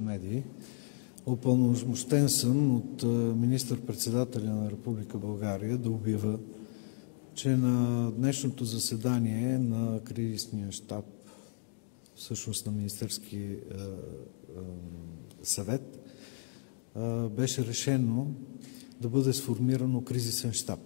медии. Опълномощен съм от министър-председателя на Република България да обява, че на днешното заседание на кризисния щаб, всъщност на Министерски съвет, беше решено да бъде сформирано кризисен щаб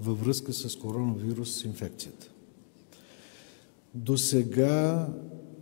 във връзка с коронавирус инфекцията. До сега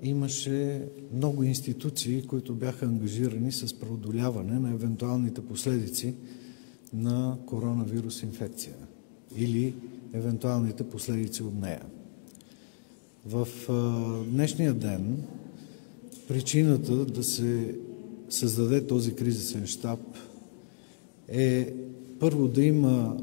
имаше много институции, които бяха ангажирани с преодоляване на евентуалните последици на коронавирус инфекция или евентуалните последици от нея. В днешния ден причината да се създаде този кризисен щаб е първо да има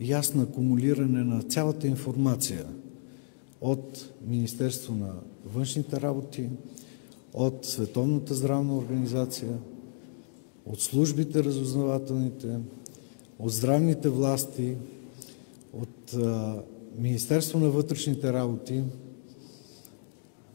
ясно акумулиране на цялата информация от Министерство на външните работи, от Световната здравна организация, от службите разузнавателните, от здравните власти, от Министерство на вътрешните работи,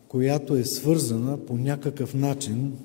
която е свързана по някакъв начин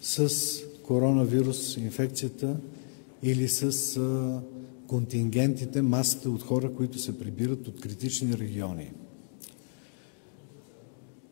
с коронавирус инфекцията или с контингентите, масите от хора, които се прибират от критични региони.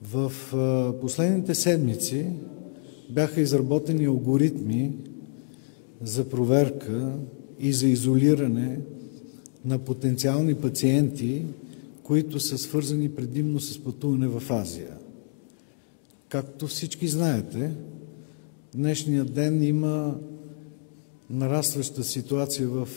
В последните седмици бяха изработени алгоритми за проверка и за изолиране на потенциални пациенти, които са свързани предимно с пътуване в Азия. Както всички знаете, днешния ден има нарастваща ситуация в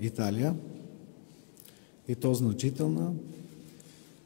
Италия, и то значителна,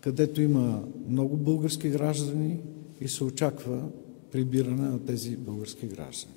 където има много български граждани и се очаква прибиране на тези български граждани.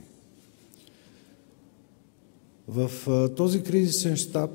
В този кризисен щаб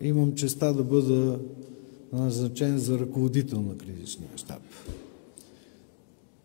имам честа да бъда назначен за ръководител на кризисния щаб.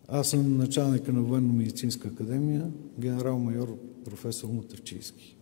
Аз съм началника на Военно-медицинска академия, генерал-майор професор Мутавчийски.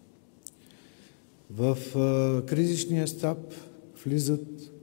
В кризисния щаб влизат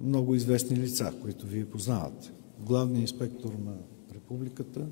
много известни лица, които вие познавате. Главният инспектор на републиката,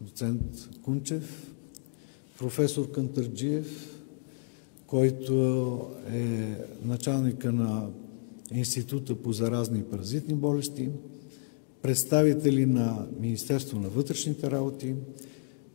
доцент Кунчев, професор Кантарджиев, който е началника на Института по заразни и паразитни болести, представители на Министерство на вътрешните работи,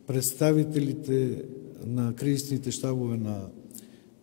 представителите на кризисните щабове на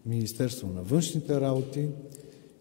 Министерство на външните работи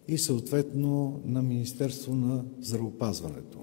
и съответно на Министерство на здравопазването.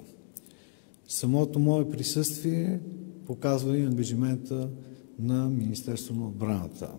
Самото мое присъствие показва и ангажимента на Министерство на отбраната.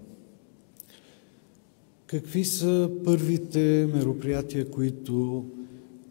Какви са първите мероприятия, които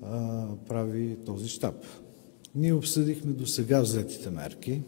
а, прави този щаб? Ние обсъдихме до сега взетите мерки,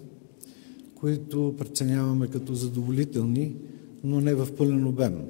които преценяваме като задоволителни, но не в пълен обем.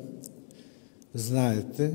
Знаете,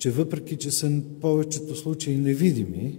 че въпреки, че са повечето случаи невидими,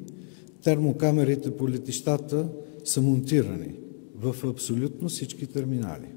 термокамерите по летищата са монтирани в абсолютно всички терминали.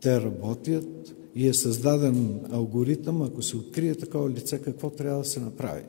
Те работят и е създаден алгоритъм, ако се открие такова лице, какво трябва да се направи.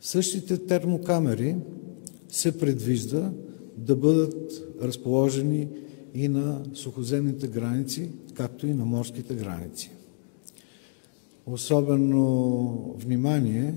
Същите термокамери се предвижда да бъдат разположени и на сухоземните граници, както и на морските граници. Особено внимание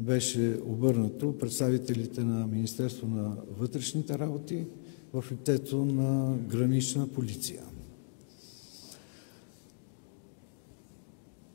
беше обърнато представителите на Министерство на вътрешните работи в лицето на гранична полиция.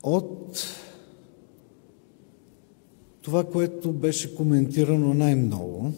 От това, което беше коментирано най-много,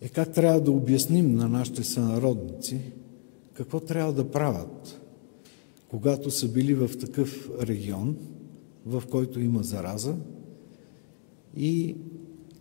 е как трябва да обясним на нашите сънародници какво трябва да правят, когато са били в такъв регион, в който има зараза и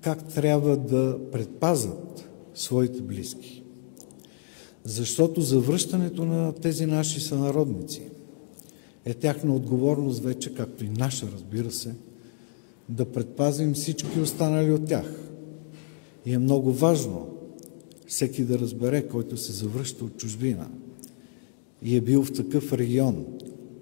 как трябва да предпазат своите близки. Защото завръщането на тези наши сънародници е тяхна отговорност вече, както и наша, разбира се, да предпазим всички останали от тях. И е много важно всеки да разбере, който се завръща от чужбина и е бил в такъв регион,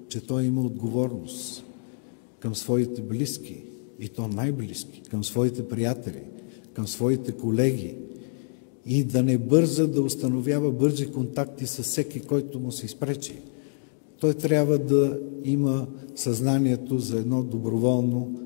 че той има отговорност към своите близки, и то най-близки, към своите приятели, към своите колеги и да не бърза да установява бързи контакти с всеки, който му се изпречи. Той трябва да има съзнанието за едно доброволно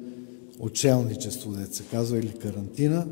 отшелничество, да се казва, или карантина.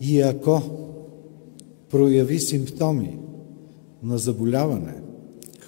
И ако прояви симптоми на заболяване,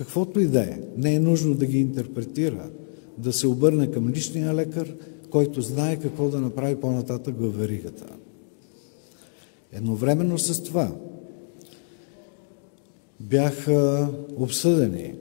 каквото и да е, не е нужно да ги интерпретира, да се обърне към личния лекар, който знае какво да направи по-нататък във веригата. Едновременно с това бяха обсъдени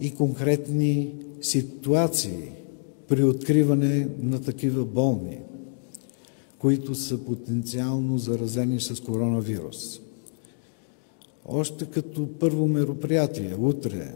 и конкретни ситуации при откриване на такива болни, които са потенциално заразени с коронавирус. Още като първо мероприятие, утре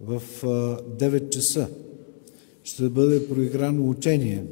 в 9 часа ще бъде проиграно учение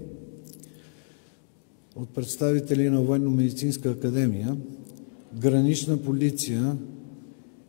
от представители на Военно-медицинска академия, гранична полиция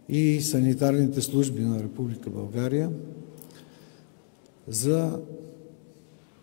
и санитарните служби на Република България за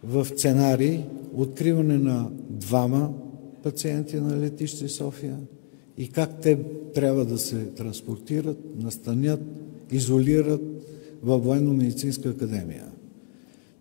в сценарий откриване на двама пациенти на летище София и как те трябва да се транспортират, настанят, изолират във Военно-медицинска академия.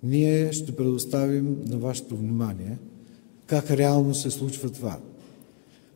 Ние ще предоставим на вашето внимание как реално се случва това.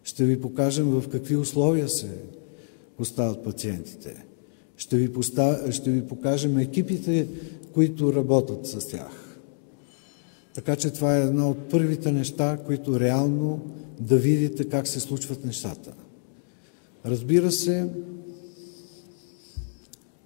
Ще ви покажем в какви условия се поставят пациентите. Ще ви, постав... ще ви покажем екипите, които работят с тях. Така че това е една от първите неща, които реално да видите как се случват нещата. Разбира се,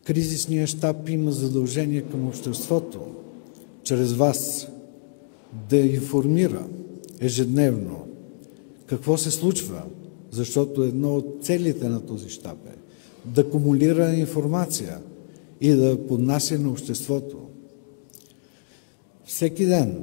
кризисният щаб има задължение към обществото, чрез вас, да информира ежедневно какво се случва, защото едно от целите на този щаб е да кумулира информация и да поднася на обществото. Всеки ден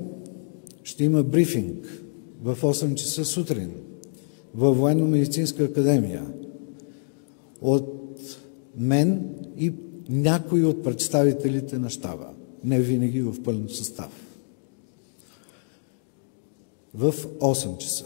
ще има брифинг в 8 часа сутрин във Военно-медицинска академия от мен и някои от представителите на щаба, не винаги в пълен състав. В 8 часа.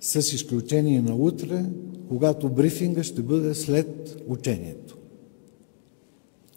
С изключение на утре, когато брифинга ще бъде след учението,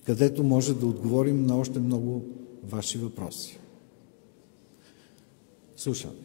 където може да отговорим на още много ваши въпроси. Слушам.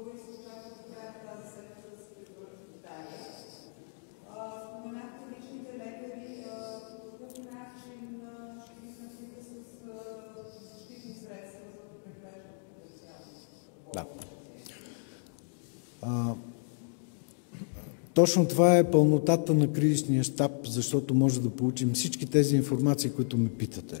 Точно това е пълнотата на кризисния щаб, защото може да получим всички тези информации, които ме питате.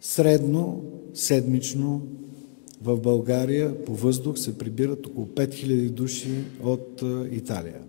Средно, седмично, в България по въздух се прибират около 5000 души от Италия.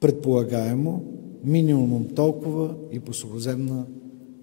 Предполагаемо, минимум толкова и по сухоземна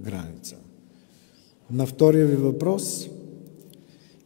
граница. На втория ви въпрос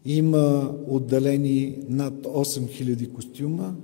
има отделени над 8000 костюма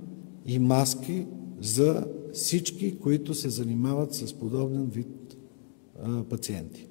и маски за всички, които се занимават с подобен вид пациенти.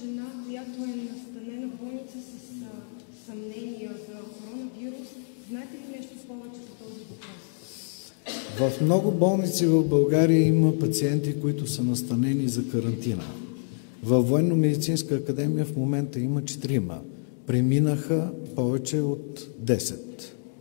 жена, която е настанена в болница с съмнения за коронавирус. Знаете ли нещо повече по този въпрос? В много болници в България има пациенти, които са настанени за карантина. Във Военно-медицинска академия в момента има четирима преминаха повече от 10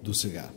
до сега.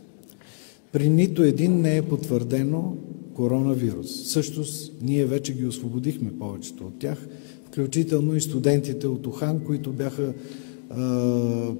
При нито един не е потвърдено коронавирус. Също ние вече ги освободихме повечето от тях, включително и студентите от Ухан, които бяха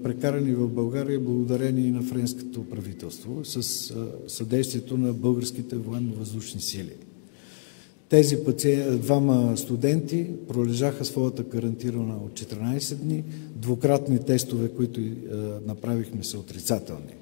прекарани в България благодарение на френското правителство с съдействието на българските военно-въздушни сили. Тези двама студенти пролежаха своята карантина от 14 дни. Двукратни тестове, които направихме, са отрицателни.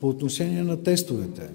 По отношение на тестовете.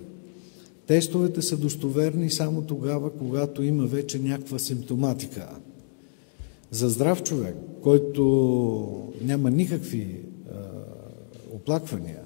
Тестовете са достоверни само тогава, когато има вече някаква симптоматика. За здрав човек, който няма никакви е, оплаквания,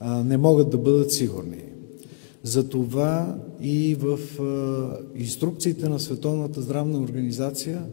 е, не могат да бъдат сигурни. Затова и в инструкциите на Световната здравна организация,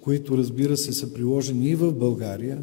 които разбира се са приложени и в България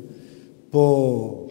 по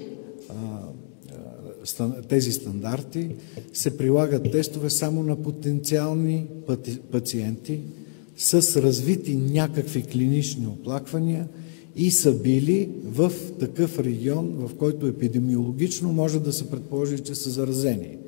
тези стандарти, се прилагат тестове само на потенциални пациенти с развити някакви клинични оплаквания и са били в такъв регион, в който епидемиологично може да се предположи, че са заразени.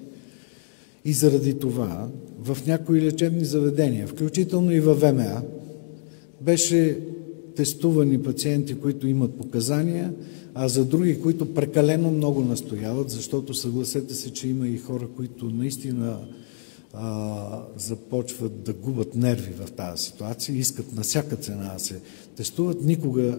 И заради това в някои лечебни заведения, включително и във ВМА, беше тестувани пациенти, които имат показания, а за други, които прекалено много настояват, защото съгласете се, че има и хора, които наистина а, започват да губят нерви в тази ситуация, искат на всяка цена да се тестуват, никога,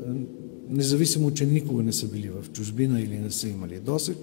независимо, че никога не са били в чужбина или не са имали досег,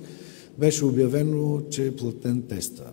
беше обявено, че е платен теста.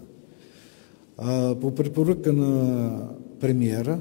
А, по препоръка на премиера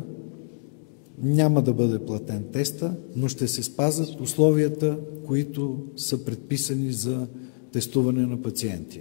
няма да бъде платен теста, но ще се спазат условията, които са предписани за тестуване на пациенти.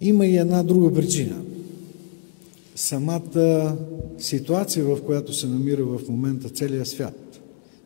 Има и една друга причина. Самата ситуация, в която се намира в момента целият свят,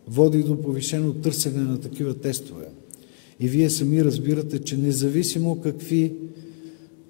води до повишено търсене на такива тестове. И вие сами разбирате, че независимо какви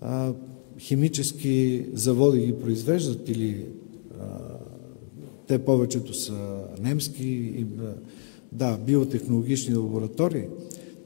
а, химически заводи ги произвеждат или а, те повечето са немски, и, да, биотехнологични лаборатории,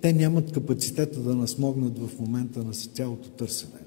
те нямат капацитета да насмогнат в момента на цялото търсене.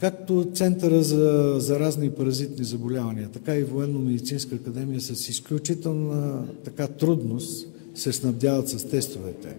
Както Центъра за заразни и паразитни заболявания, така и Военно-медицинска академия с изключителна така трудност се снабдяват с тестовете.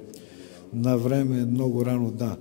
На време, много рано, да.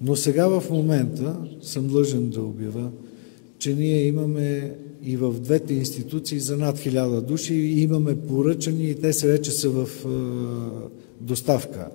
Но сега в момента съм длъжен да обява, че ние имаме и в двете институции за над хиляда души и имаме поръчани и те се вече са в доставка.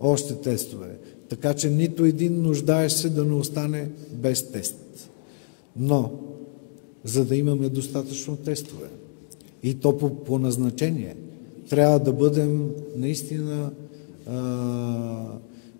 Още тестове. Така че нито един нуждаещ се да не остане без тест. Но, за да имаме достатъчно тестове, и то по, по назначение, трябва да бъдем наистина а,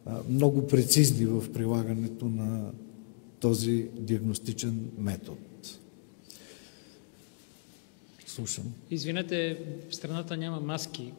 а, много прецизни в прилагането на този диагностичен метод. Слушам. Извинете, страната няма маски.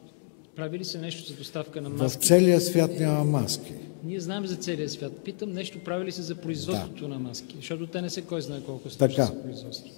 Прави ли се нещо за доставка на маски? В целия свят няма маски. Ние знаем за целия свят. Питам нещо прави ли се за производството да. на маски? Защото те не се кой знае колко са така. производство.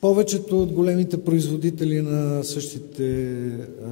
Повечето от големите производители на същите а,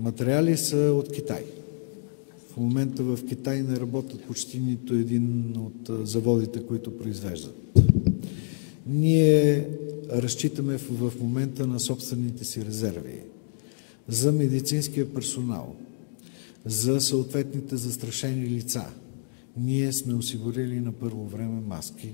материали са от Китай. В момента в Китай не работят почти нито един от заводите, които произвеждат. Ние разчитаме в, в момента на собствените си резерви за медицинския персонал, за съответните застрашени лица. Ние сме осигурили на първо време маски,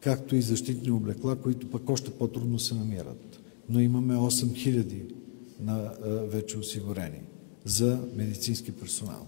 както и защитни облекла, които пък още по-трудно се намират. Но имаме 8000 на, вече осигурени за медицински персонал.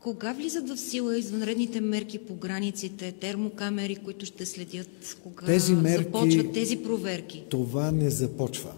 Кога влизат в сила извънредните мерки по границите, термокамери, които ще следят? Кога тези мерки, започват тези проверки? Това не започва.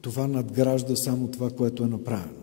Това надгражда само това, което е направено.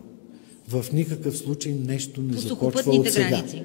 В никакъв случай нещо не по започва от сега. Граници.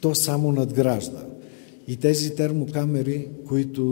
То само надгражда. И тези термокамери, които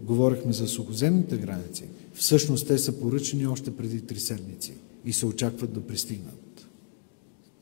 говорихме за сухоземните граници, всъщност те са поръчани още преди три седмици и се очакват да пристигнат.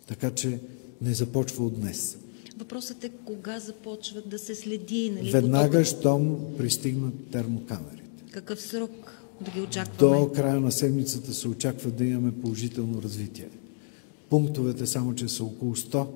Така че не започва от днес. Въпросът е кога започват да се следи. Нали? Веднага, щом пристигнат термокамерите. Какъв срок да ги очакваме? До края на седмицата се очаква да имаме положително развитие. Пунктовете само, че са около 100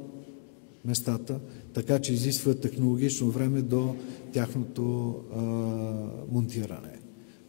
местата, така че изисква технологично време до тяхното а, монтиране.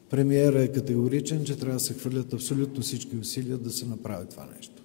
Премиера е категоричен, че трябва да се хвърлят абсолютно всички усилия да се направи това нещо.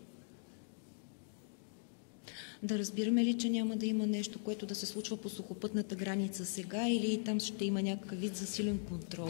Да разбираме ли, че няма да има нещо, което да се случва по сухопътната граница сега или там ще има някакъв вид засилен контрол?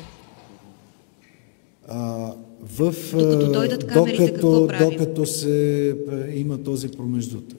А, в, докато дойдат камерите, докато, какво правим? Докато се има този промеждутък.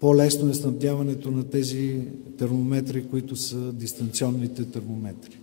По-лесно е снабдяването на тези термометри, които са дистанционните термометри.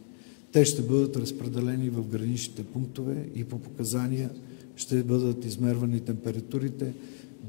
Те ще бъдат разпределени в граничните пунктове и по показания ще бъдат измервани температурите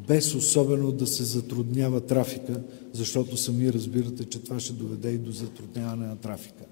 без особено да се затруднява трафика, защото сами разбирате, че това ще доведе и до затрудняване на трафика.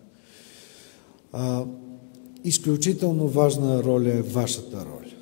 Изключително важна роля е вашата роля.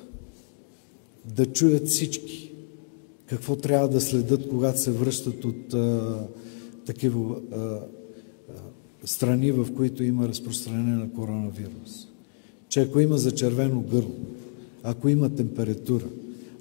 Да чуят всички какво трябва да следят, когато се връщат от а, такива а, страни, в които има разпространение на коронавирус. Че ако има зачервено гърло, ако има температура,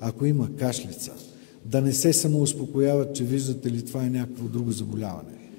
ако има кашлица, да не се самоуспокояват, че виждате ли това е някакво друго заболяване.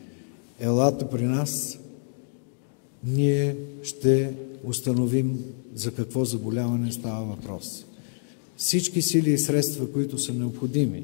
Елата при нас, ние ще установим за какво заболяване става въпрос. Всички сили и средства, които са необходими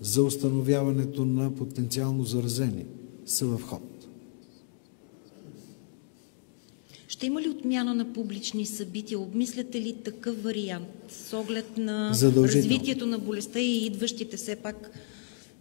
за установяването на потенциално заразени, са в ход. Ще има ли отмяна на публични събития? Обмисляте ли такъв вариант с оглед на развитието на болестта и идващите все пак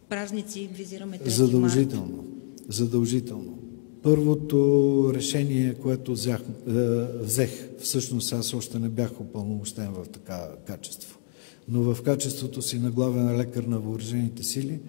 празници, визираме 3 Задължително. Март? Задължително. Първото решение, което взех, е, взех, всъщност аз още не бях упълномощен в така качество, но в качеството си на главен лекар на въоръжените сили,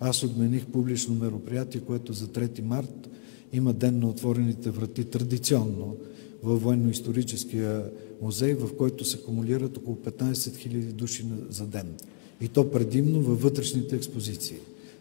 аз отмених публично мероприятие, което за 3 март има ден на отворените врати традиционно във военно-историческия музей, в който се акумулират около 15 000 души за ден. И то предимно във вътрешните експозиции.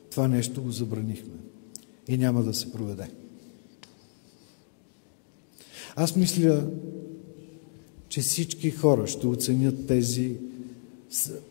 Това нещо го забранихме и няма да се проведе. Аз мисля, че всички хора ще оценят тези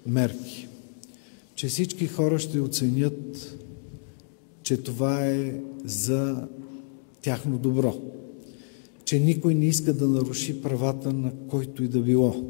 мерки. Че всички хора ще оценят, че това е за тяхно добро че никой не иска да наруши правата на който и да било.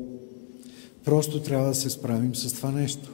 Просто трябва да се справим с това нещо.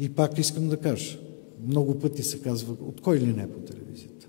И пак искам да кажа, много пъти се казва, от кой ли не по телевизията.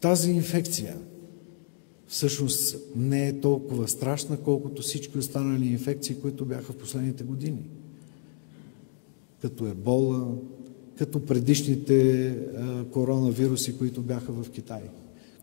Тази инфекция всъщност не е толкова страшна, колкото всички останали инфекции, които бяха в последните години. Като ебола, като предишните коронавируси, които бяха в Китай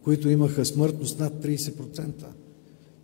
които имаха смъртност над 30%.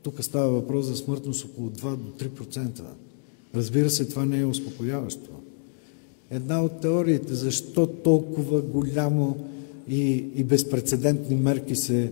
Тук става въпрос за смъртност около 2 до 3%. Разбира се, това не е успокояващо. Една от теориите, защо толкова голямо и, и безпредседентни мерки се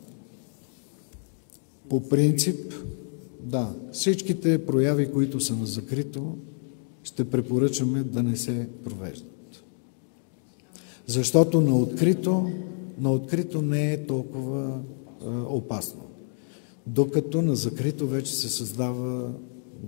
По принцип, да, всичките прояви, които са на закрито, ще препоръчаме да не се провеждат. Защото на открито, на открито не е толкова е, опасно. Докато на закрито вече се създава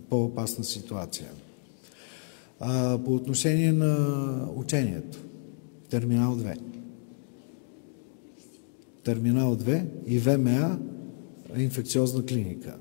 по-опасна ситуация. А, по отношение на учението, Терминал 2. Терминал 2 и ВМА инфекциозна клиника.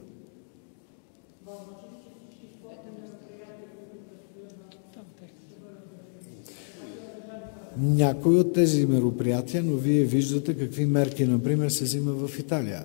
Някои от тези мероприятия, но вие виждате какви мерки, например, се взима в Италия.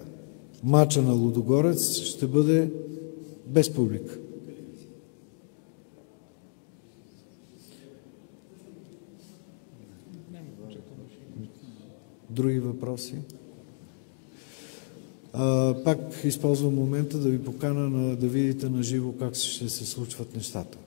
Мача на Лудогорец ще бъде без публика. Други въпроси? Пак използвам момента да ви покана на, да видите на живо как ще се случват нещата.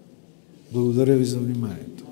Благодаря ви за вниманието.